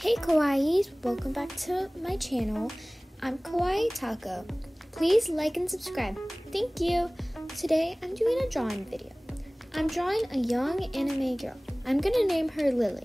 Hey Kawaiis, welcome back to my channel. I'm Kawaii Taco. Please like and subscribe. Thank you. Today I'm doing a drawing video. I'm drawing a young anime girl. I'm gonna name her Lily.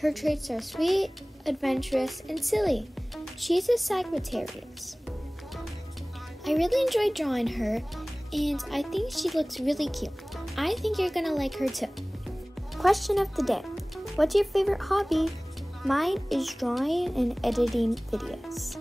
Her traits are sweet, adventurous, and silly. She's a Sagittarius. I really enjoyed drawing her, and I think she looks really cute. I think you're gonna like her too. Question of the day What's your favorite hobby? Mine is drawing and editing videos.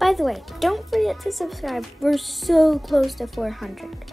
By the way, don't forget to subscribe. We're so close to 400.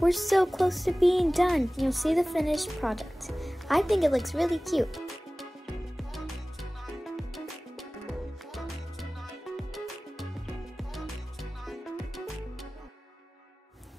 We're so close to being done. You'll see the finished product. I think it looks really cute.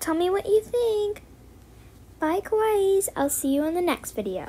Tell me what you think. Bye, Kawaiis. I'll see you in the next video.